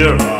here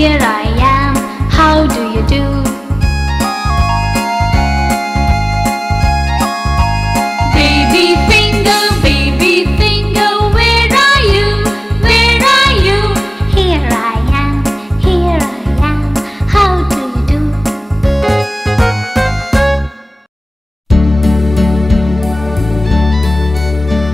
here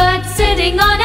Birds sitting on